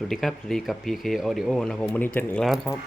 สวัสดีครับ สวัสดีกับ PK Audio นะผมวันนี้เจนอีกแล้วครับ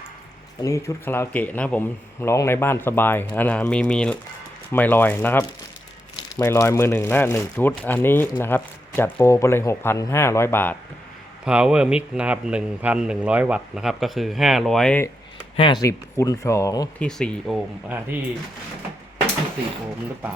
อันนี้ชุดคาราโอเกะนะผมร้องในบ้านสบายอันนะมีมีไม่ลอยนะครับ ไม่ลอยมือหนึ่งนะหนึ่งชุด อันนี้นะครับจัดโปรไปเลย 6,500 บาท Power Mix นะครับ 1,100 วัตต์นะครับ ก็คือ 550คูณ2ที่ 4 โอห์มอ่าที่ที่4โอห์มหรือเปล่า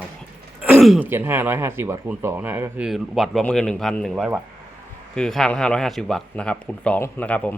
เขียน550 วัตต์คูณ2นะก็คือวัตต์รวมก็คือ1,100 วัตต์ คือข้างละ550 วัตต์นะครับคูณ2นะครับผม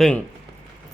ซึ่ง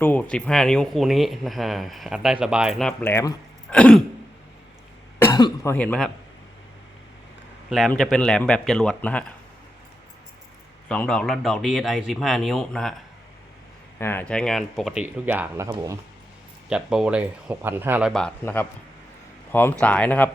ตู้ 15 นิ้วคู่นี้นะฮะอัดได้สบายนับแหลม พอเห็นไหมครับ แหลมจะเป็นแหลมแบบจรวดนะฮะสองดอกแล้วดอก DSI 15 นิ้วนะฮะอ่าใช้งานปกติทุกอย่างนะครับผม จัดโปรเลย 6,500 บาทนะครับ พร้อมสายนะครับ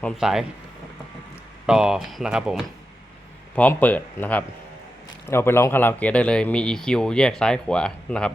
พร้อมสายต่อนะครับผม พร้อมเปิดนะครับ เอาไปร้องคาราโอเกะได้เลย มี EQ แยกซ้ายขวานะครับ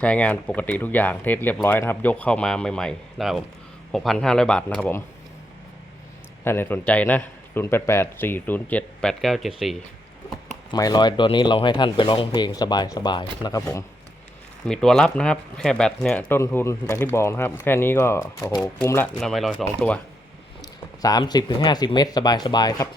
ใช้งานปกติทุกอย่างเทสเรียบร้อยนะครับ ยกเข้ามาใหม่ๆนะครับผม6,500 บาทนะครับผมถ้าใครสนใจนะ 088 407 8974 ไม่ลอยตัวนี้เราให้ท่านไปร้องเพลงสบายๆนะครับผมมีตัวรับนะครับ แค่แบตเนี่ยต้นทุนอย่างที่บอกนะครับ แค่นี้ก็โอ้โหคุ้มละนะไมลอยสองตัว 30-50 เมตรสบายๆครับ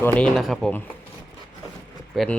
ตัวนี้นะครับผม เป็น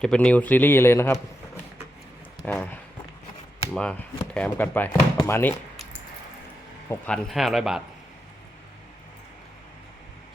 จะเป็นนิวซีรีส์เลยนะครับ อ่า มาแถมกันไปประมาณนี้ 6,500 บาท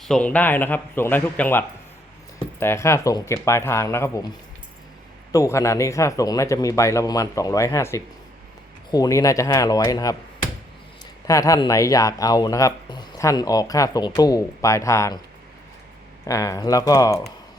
ส่งได้นะครับ ส่งได้ทุกจังหวัด แต่ค่าส่งเก็บปลายทางนะครับผม ตู้ขนาดนี้ค่าส่งน่าจะมีใบละประมาณ 250 คู่นี้น่าจะ 500 นะครับ ถ้าท่านไหนอยากเอานะครับ ท่านออกค่าส่งตู้ปลายทาง อ่า แล้วก็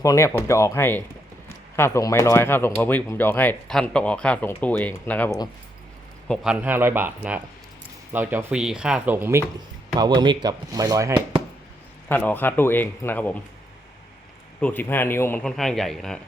พวกเนี้ยผมจะออกให้ค่าส่งไม้ร้อยค่าส่งพาวิผมจะออกให้ท่านต้องออกค่าส่งตู้เองนะครับผมหกพันห้าร้อยบาทนะฮะเราจะฟรีค่าส่งมิกพาวเวอร์มิกกับไม้ร้อยให้ ท่านออกค่าตู้เองนะครับผมตู้สิบห้านิ้วมันค่อนข้างใหญ่นะฮะ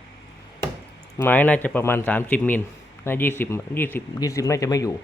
ไม้น่าจะประมาณสามสิบมิลน่ายี่สิบยี่สิบยี่สิบน่าจะไม่อยู่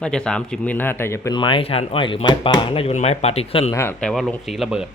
น่าจะสามสิบมิลนะฮะแต่จะเป็นไม้ชานอ้อยหรือไม้ปลาน่าจะเป็นไม้ปาร์ติเคิลนะฮะแต่ว่าลงสีระเบิด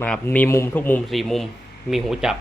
นะครับมีมุมทุกมุมสี่มุม มีหูจับ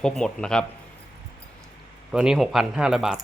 ครบหมดนะครับ ตัวนี้หกพันห้าร้อยบาท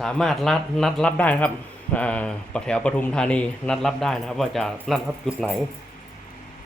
สามารถรัดนัดรับได้นะครับอ่าปะแถวปทุมธานีนัดรับได้นะครับ ว่าจะนัดรับจุดไหน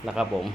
นะครับผม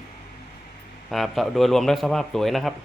อ่าโดยรวมแล้วสภาพสวยนะครับ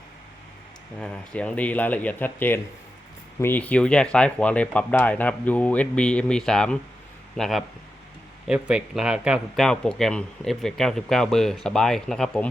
อ่าเสียงดีรายละเอียดชัดเจน มี EQ แยกซ้ายขวาเลยปรับได้นะครับ USB MP3 นะครับ เอฟเฟกนะฮะ99 โปรแกรมเอฟเฟก99 เบอร์สบายนะครับผม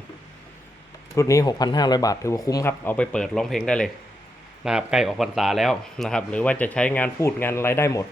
ชุดนี้ 6,500 บาท ถือว่าคุ้มครับ เอาไปเปิดร้องเพลงได้เลยนะครับใกล้ออกพรรษาแล้วนะครับ หรือว่าจะใช้งานพูดงานอะไรได้หมด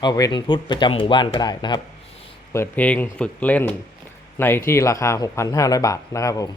เอาเป็นชุดประจำหมู่บ้านก็ได้นะครับ เปิดเพลงฝึกเล่นในที่ราคา 6,500 บาทนะครับผม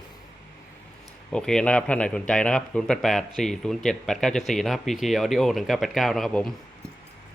โอเคนะครับ ท่านไหนสนใจนะครับ 088 407 8974 นะครับ PK Audio 1989 นะครับผม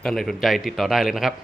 ท่านไหนสนใจติดต่อได้เลยนะครับ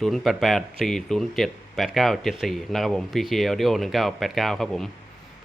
088 407 8974 นะครับผม PK Audio 1989 ครับผม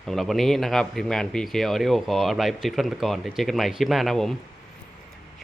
สำหรับวันนี้นะครับทีมงาน PK Audio ขออะไรติดท่านไปก่อนเดี๋ยวเจอกันใหม่คลิปหน้านะครับผม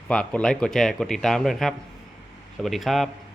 ฝากกดไลค์กดแชร์กดติดตามด้วยนะครับ สวัสดีครับ